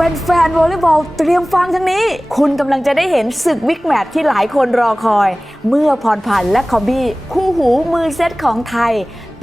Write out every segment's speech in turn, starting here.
แฟนๆวอลเลย์บอลเตรียมฟังทั้งนี้ คุณกำลังจะได้เห็นศึกบิ๊กแมตที่หลายคนรอคอย เมื่อพรพันธ์และคอมบี้คู่หูมือเซตของไทย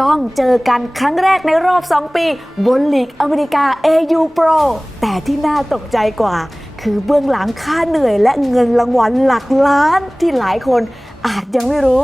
ต้องเจอกันครั้งแรกในรอบ 2 ปี บนลีกอเมริกา AU Pro แต่ที่น่าตกใจกว่า คือเบื้องหลังค่าเหนื่อยและเงินรางวัลหลักล้านที่หลายคนอาจยังไม่รู้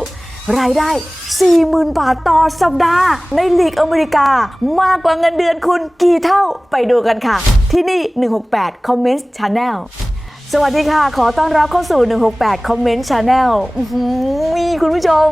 รายได้ 40,000 บาทต่อสัปดาห์ ในลีกอเมริกา มากกว่าเงินเดือนคุณกี่เท่าไปดูกันค่ะ ที่นี่ 168 Comments Channel สวัสดีค่ะ ขอต้อนรับเข้าสู่ 168 Comment Channel อื้อหือคุณผู้ชม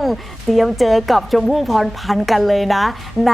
เตรียมเจอกับชมพู่พรพันธ์กันเลยนะ ใน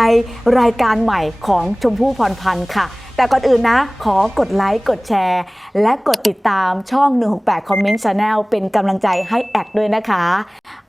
รายการใหม่ของชมพู่พรพันธ์ค่ะ แต่ก่อนอื่นนะ ขอกดไลค์กดแชร์ และกดติดตามช่อง 168 Comment Channel เป็นกำลังใจให้แอดด้วยนะคะ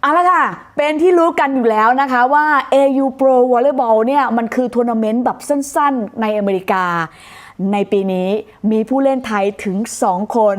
เอาละค่ะ เป็นที่รู้กันอยู่แล้วนะคะว่า AU Pro Volleyball เนี่ยมันคือทัวร์นาเมนต์แบบสั้นๆ ในอเมริกา ในปีนี้มีผู้เล่นไทยถึง 2 คน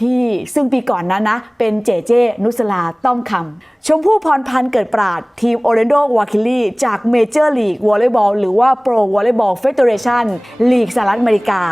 ที่ซึ่งปีก่อนนั้นนะ เป็นเจเจ นุสลาต้อมคำชมพู่พรพันธ์เกิดปราด ทีมโอเรนโดวาคิลี่จากเมเจอร์ลีกวอลเลย์บอลหรือว่า Pro Volleyball Federation ลีกสหรัฐอเมริกา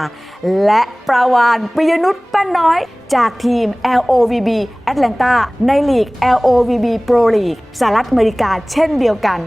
และปราวานปิยนุชแป้นน้อย จากทีม LOVB Atlanta ในลีก LOVB Pro League สหรัฐอเมริกาเช่นเดียวกัน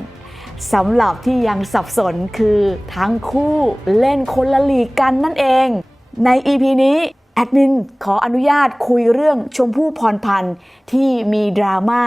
สำหรับที่ยังสับสนคือทั้งคู่เล่นคนละลีกกันนั่นเอง ใน EP นี้แอดมินขออนุญาตคุยเรื่องชมพู่พรพันธ์ที่มีดราม่า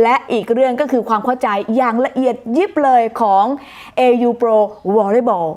และอีกเรื่องก็คือความเข้าใจอย่างละเอียดยิบเลยของ AU Pro Volleyball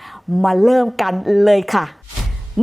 มาเริ่มกันเลยค่ะ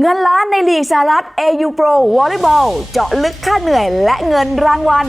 เงินล้านในลีกสหรัฐ AU Pro Volleyball เจาะลึกค่าเหนื่อยและเงินรางวัล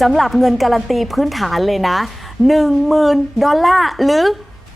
สำหรับเงินการันตีพื้นฐานเลยนะ 10,000 ดอลลาร์หรือ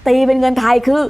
ตีเป็นเงินไทยคือ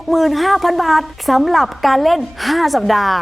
365,000 บาทสำหรับการเล่น 5 สัปดาห์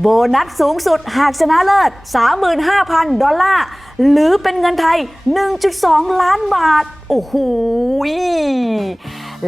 โบนัสสูงสุดหากชนะเลิศ 35,000 ดอลลาร์ หรือเป็นเงินไทย 1.2 ล้านบาท โอ้โห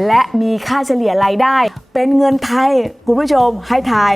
และมีค่าเฉลี่ยรายได้ เป็นเงินไทย คุณผู้ชมให้ทาย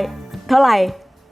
เท่าไหร่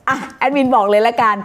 อะ แอดมินบอกเลยละกัน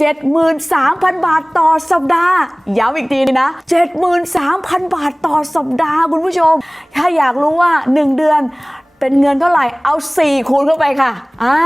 73,000 บาทต่อสัปดาห์ ย้ำอีกทีนึงนะ 73,000 บาทต่อสัปดาห์คุณผู้ชม ถ้าอยากรู้ว่า 1 เดือนเป็นเงินเท่าไหร่ เอา 4 คูณเข้าไปค่ะ อ่า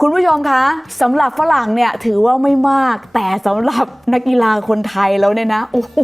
คุณผู้ชมคะสำหรับฝรั่งเนี่ยถือว่าไม่มาก แต่สำหรับนักกีฬาคนไทยแล้วเนี่ยนะโอ้โห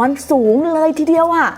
มันสูงเลยทีเดียวอะ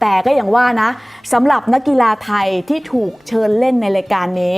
แต่ก็อย่างว่านะสำหรับนักกีฬาไทยที่ถูกเชิญเล่นในรายการนี้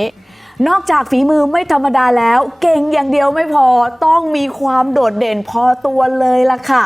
นอกจากฝีมือไม่ธรรมดาแล้ว เก่งอย่างเดียวไม่พอต้องมีความโดดเด่นพอตัวเลยล่ะค่ะ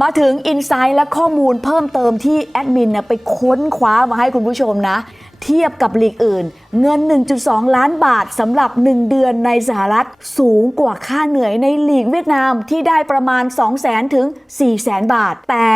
มาถึงอินไซต์และข้อมูลเพิ่มเติมที่แอดมินเนี่ยไปค้นคว้ามาให้คุณผู้ชมนะ เทียบกับลีกอื่น เงิน 1.2 ล้านบาทสำหรับ 1 เดือนในสหรัฐสูงกว่าค่าเหนื่อยในลีกเวียดนามที่ได้ประมาณ 200,000 ถึง 400,000 บาท แต่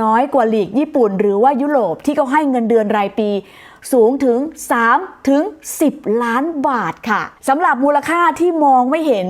น้อยกว่าลีกญี่ปุ่น หรือว่ายุโรปที่เขาให้เงินเดือนรายปี สูงถึง 3 ถึง 10 ล้านบาทค่ะสำหรับมูลค่าที่มองไม่เห็น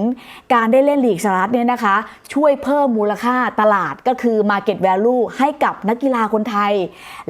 การได้เล่นลีกสหรัฐเนี่ยนะคะ ช่วยเพิ่มมูลค่าตลาดก็คือ Market Value ให้กับนักกีฬาคนไทย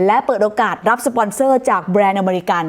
และเปิดโอกาสรับสปอนเซอร์จากแบรนด์อเมริกัน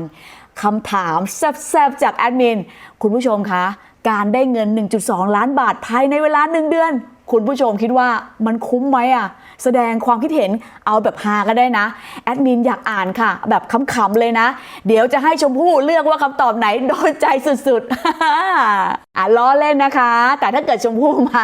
คำถามแซ่บๆจากแอดมินคุณผู้ชมคะการได้เงิน 1.2 ล้านบาทภายในเวลา 1 เดือน คุณผู้ชมคิดว่ามันคุ้มไหมอะ แสดงความคิดเห็นเอาแบบฮาก็ได้นะ แอดมินอยากอ่านค่ะ แบบขำๆเลยนะ เดี๋ยวจะให้ชมพู่เลือกว่าคำตอบไหนโดนใจสุดๆ อะล้อเล่นนะคะ แต่ถ้าเกิดชมพู่มา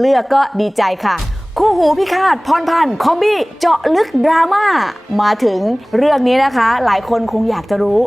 เลือกก็ดีใจค่ะคู่หูพิฆาตพรพันธ์คอมบี้เจาะลึกดราม่ามาถึงเรื่องนี้นะคะ หลายคนคงอยากจะรู้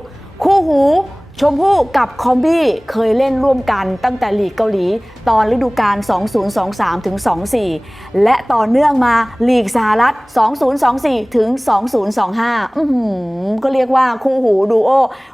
คู่หู ชมพู่กับคอมบี้เคยเล่นร่วมกันตั้งแต่ลีกเกาหลี ตอนฤดูกาล 2023 ถึง 24 และต่อเนื่องมาลีกสหรัฐ 2024 ถึง 2025 อื้อหือก็เรียกว่าคู่หูดูโอ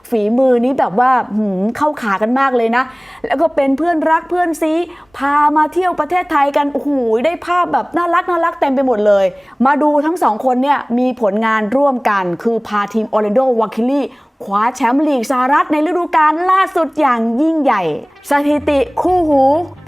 ฝีมือนี้แบบว่าหืมเข้าขากันมากเลยนะ แล้วก็เป็นเพื่อนรักเพื่อนซี พามาเที่ยวประเทศไทยกันโอ้โหได้ภาพแบบน่ารักน่ารักเต็มไปหมดเลย มาดูทั้งสองคนเนี่ยมีผลงานร่วมกัน คือพาทีมออร์แลนโดวาคิลี่คว้าแชมป์ลีกสหรัฐในฤดูกาลล่าสุดอย่างยิ่งใหญ่ สถิติคู่หู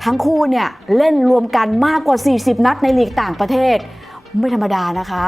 ทั้งคู่เนี่ยเล่นรวมกันมากกว่า 40 นัดในลีกต่างประเทศ ไม่ธรรมดานะคะ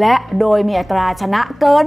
และโดยมีอัตราชนะเกิน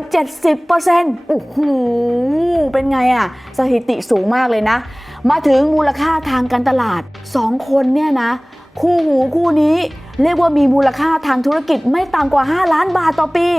70%โอ้โหเป็นไงอะสถิติสูงมากเลยนะ มาถึงมูลค่าทางการตลาด 2 คนเนี่ยนะ คู่หูคู่นี้เรียกว่ามีมูลค่าทางธุรกิจไม่ต่ำกว่า 5 ล้านบาทต่อปี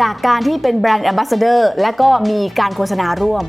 จากการที่เป็นแบรนด์แอมบาสเดอร์และก็มีการโฆษณาร่วม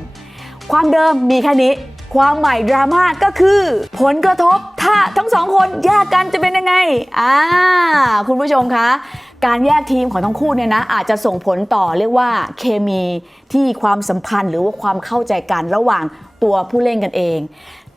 ความเดิมมีแค่นี้ ความใหม่ดราม่าก็คือ ผลกระทบถ้าทั้งสองคนแยกกันจะเป็นยังไงอ่าคุณผู้ชมคะการแยกทีมของทั้งคู่เนี่ยนะอาจจะส่งผลต่อเรียกว่าเคมีที่ความสัมพันธ์หรือว่าความเข้าใจกันระหว่างตัวผู้เล่นกันเอง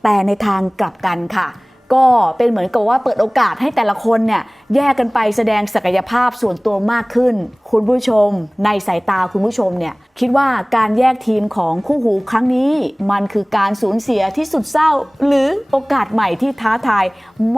แต่ในทางกลับกันค่ะ ก็เป็นเหมือนกับว่าเปิดโอกาสให้แต่ละคนเนี่ยแยกกันไปแสดงศักยภาพส่วนตัวมากขึ้น คุณผู้ชม ในสายตาคุณผู้ชมเนี่ยคิดว่าการแยกทีมของคู่หูครั้งนี้ มันคือการสูญเสียที่สุดเศร้า หรือโอกาสใหม่ที่ท้าทาย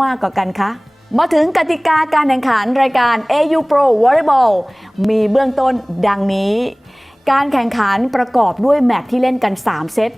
มากกว่ากันคะมาถึงกติกาการแข่งขันรายการ AU Pro Volleyball มีเบื้องต้นดังนี้ การแข่งขันประกอบด้วยแมตช์ที่เล่นกัน 3 เซต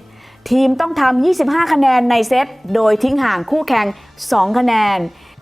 ทีมต้องทำ 25 คะแนนในเซต โดยทิ้งห่างคู่แข่ง 2 คะแนน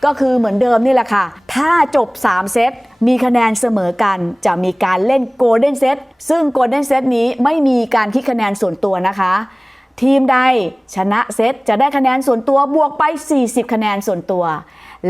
ก็คือเหมือนเดิมนี่แหละค่ะ ถ้าจบ 3 เซต มีคะแนนเสมอกัน จะมีการเล่นโกลเด้นเซต ซึ่งโกลเด้นเซตนี้ไม่มีการคิดคะแนนส่วนตัวนะคะ ทีมใดชนะเซตจะได้คะแนนส่วนตัวบวกไป 40 คะแนนส่วนตัว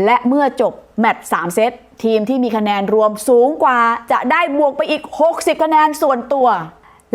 และเมื่อจบแมตช์3เซต ทีมที่มีคะแนนรวมสูงกว่าจะได้บวกไปอีก 60 คะแนนส่วนตัว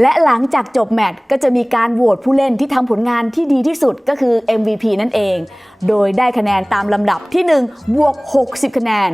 และหลังจากจบแมตช์ก็จะมีการโหวตผู้เล่นที่ทำผลงานที่ดีที่สุดก็คือ MVP นั่นเอง โดยได้คะแนนตามลำดับที่1บวก60 คะแนน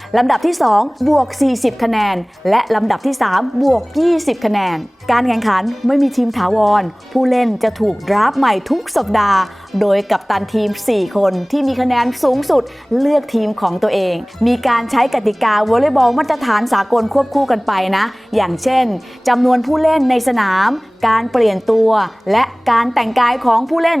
ลำดับที่2บวก40 คะแนน และลำดับที่3บวก20 คะแนน การแข่งขันไม่มีทีมถาวร ผู้เล่นจะถูกดราฟใหม่ทุกสัปดาห์ โดยกัปตันทีม 4 คนที่มีคะแนนสูงสุดเลือกทีมของตัวเอง มีการใช้กติกาวอลเลย์บอลมาตรฐานสากลควบคู่กันไปนะ อย่างเช่นจำนวนผู้เล่นในสนาม การเปลี่ยนตัว และการแต่งกายของผู้เล่น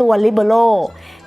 ตัวลิเบโร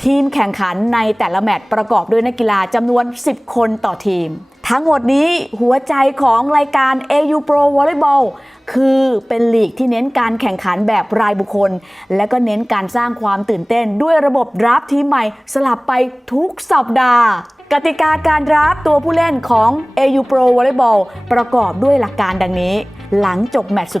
ทีมแข่งขันในแต่ละแมตช์ประกอบด้วยนักกีฬาจำนวน 10 คนต่อทีม ทั้งหมดนี้หัวใจของรายการ AU Pro Volleyball คือเป็นลีกที่เน้นการแข่งขันแบบรายบุคคล และก็เน้นการสร้างความตื่นเต้น ด้วยระบบดราฟทีมใหม่สลับไปทุกสัปดาห์กติกาการดราฟต์ตัวผู้เล่นของ AU Pro Volleyball ประกอบด้วยหลักการดังนี้ หลังจบแมตช์สุ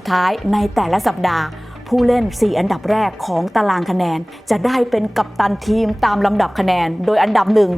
ดท้ายในแต่ละสัปดาห์ ผู้เล่น 4 อันดับแรกของตารางคะแนน จะได้เป็นกัปตันทีมตามลำดับคะแนน โดยอันดับหนึ่ง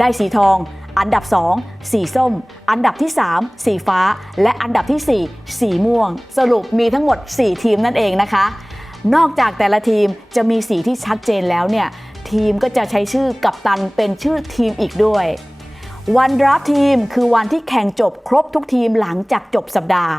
ได้สีทอง อันดับ 2 สีส้ม อันดับที่ 3 สีฟ้า และอันดับที่ 4 สีม่วง สรุปมีทั้งหมด 4 ทีมนั่นเองนะคะ นอกจากแต่ละทีมจะมีสีที่ชัดเจนแล้วเนี่ยทีมก็จะใช้ชื่อกัปตันเป็นชื่อทีมอีกด้วย วันดราฟทีมคือวันที่แข่งจบครบทุกทีมหลังจากจบสัปดาห์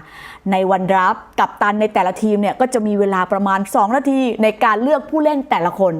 ในวันดราฟกัปตันในแต่ละทีมเนี่ยก็จะมีเวลาประมาณ 2 นาทีในการเลือกผู้เล่นแต่ละคน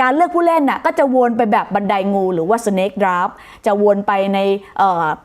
การเลือกผู้เล่นน่ะก็จะวนไปแบบบันไดงูหรือว่า snake draft จะวนไปใน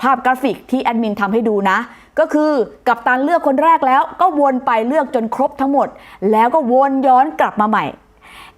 ภาพกราฟิกที่แอดมินทำให้ดูนะ ก็คือกัปตันเลือกคนแรกแล้วก็วนไปเลือกจนครบทั้งหมด แล้วก็วนย้อนกลับมาใหม่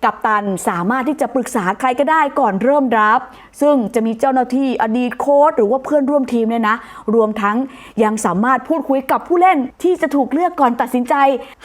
กัปตันสามารถที่จะปรึกษาใครก็ได้ก่อนเริ่มรับ ซึ่งจะมีเจ้าหน้าที่อดีตโค้ชหรือว่าเพื่อนร่วมทีมเนี่ยนะ รวมทั้งยังสามารถพูดคุยกับผู้เล่นที่จะถูกเลือกก่อนตัดสินใจ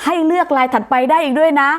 ให้เลือกลายถัดไปได้อีกด้วยนะ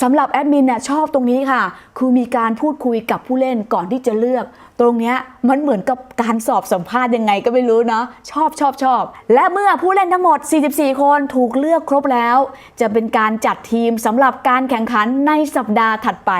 สำหรับแอดมินเนี่ยชอบตรงนี้ค่ะ คือมีการพูดคุยกับผู้เล่นก่อนที่จะเลือก ตรงเนี้ยมันเหมือนกับการสอบสัมภาษณ์ยังไงก็ไม่รู้เนาะชอบชอบชอบ และเมื่อผู้เล่นทั้งหมด 44 คนถูกเลือกครบแล้ว จะเป็นการจัดทีมสำหรับการแข่งขันในสัปดาห์ถัดไป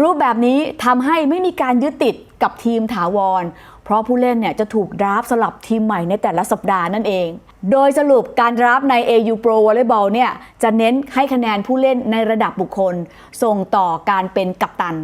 รูปแบบนี้ทำให้ไม่มีการยึดติดกับทีมถาวร ราะผู้เล่นเนี่ยจะถูกดราฟสลับทีมใหม่ในแต่ละสัปดาห์นั่นเอง โดยสรุปการดราฟใน AU Pro Volleyball เนี่ยจะเน้นให้คะแนนผู้เล่นในระดับบุคคล ส่งต่อการเป็นกัปตัน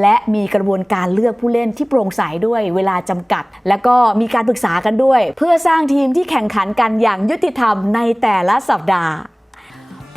และมีกระบวนการเลือกผู้เล่นที่โปร่งใสด้วยเวลาจำกัด และก็มีการปรึกษากันด้วย เพื่อสร้างทีมที่แข่งขันกันอย่างยุติธรรมในแต่ละสัปดาห์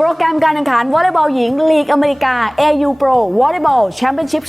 โปรแกรมการแข่งขันวอลเลย์บอลหญิงลีกอเมริกา AU Pro Volleyball Championship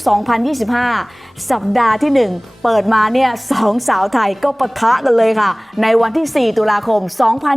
2025 สัปดาห์ที่ 1 เปิดมาเนี่ยสองสาวไทยก็ปะทะกันเลยค่ะ ในวันที่ 4 ตุลาคม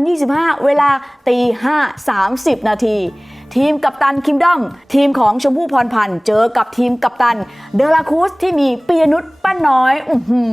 2025 เวลาตี5 30 นาทีทีมกัปตันคิมดอม ทีมของชมพู่พรพันธ์เจอกับทีมกัปตัน เดลาคูสที่มีปียนุชป้าน้อยอื้อหื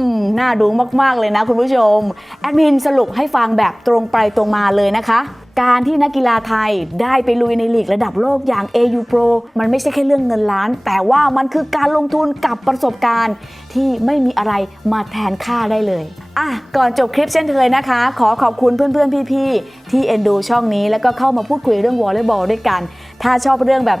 อน่าดูมาก ๆ เลยนะคุณผู้ชม แอดมินสรุปให้ฟังแบบตรงไปตรงมาเลยนะคะการที่นักกีฬาไทยได้ไปลุยในลีกระดับโลกอย่าง AU Pro มันไม่ใช่แค่เรื่องเงินล้าน แต่ว่ามันคือการลงทุนกับประสบการณ์ ที่ไม่มีอะไรมาแทนค่าได้เลยอะก่อนจบคลิปเช่นเคยนะคะ ขอขอบคุณเพื่อนๆ พี่ๆ ที่เอ็นดูช่องนี้ แล้วก็เข้ามาพูดคุยเรื่องวอลเลย์บอลด้วยกัน ถ้าชอบเรื่องแบบ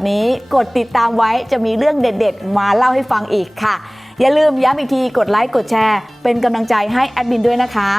นี้กดติดตามไว้จะมีเรื่องเด็ดๆ มาเล่าให้ฟังอีกค่ะ อย่าลืมย้ำอีกทีกดไลค์กดแชร์ เป็นกำลังใจให้แอดมินด้วยนะคะ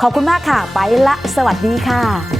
ขอบคุณมากค่ะ ไปละ สวัสดีค่ะ